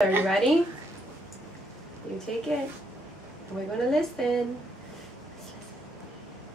Are you ready? You take it. We're gonna listen.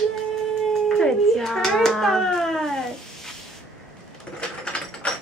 Yay! Good we job. heard that.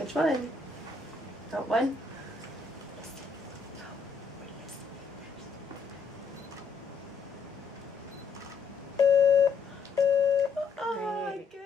Which one? That one? Oh, Great. good.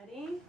Ready?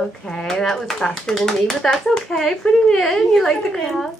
Okay, that was faster than me, but that's okay. Put it in. You like the crowd?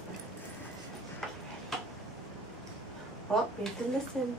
Oh, we have to listen.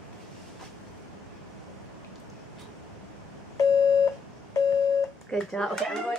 Good job. Okay, I'm going.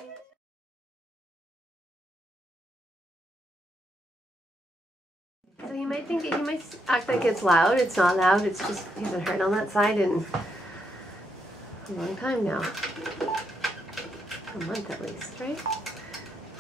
So you might think that you might act like it's loud. It's not loud. It's just he's been hurt on that side in a long time now. A month at least, right?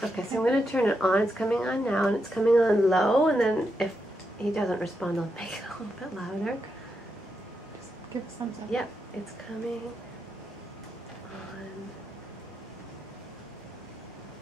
Okay, so I'm gonna turn it on. It's coming on now, and it's coming on low. And then if he doesn't respond, I'll make it a little bit louder. Just give us thumbs up. Yep, it's coming on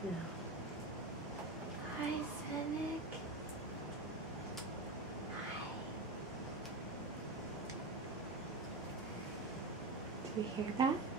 now. Hi, Zenek. Do you hear that?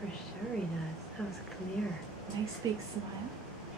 For sure he does. That was clear. Nice big smile.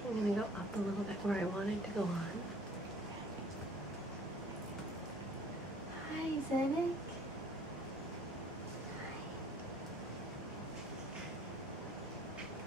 I'm gonna go up a little bit where I wanted to go on. Hi, Zenek.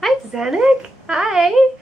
Hi, Hi, Zenek. Hi.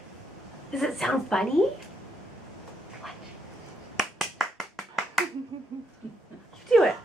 Does it sound funny? What? You do it.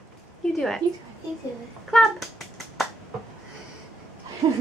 You do it. You do You What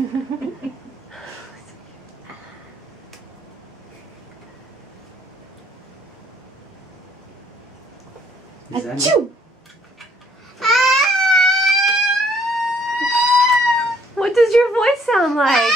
does your voice sound like?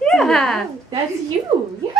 yeah. That's you. Yeah.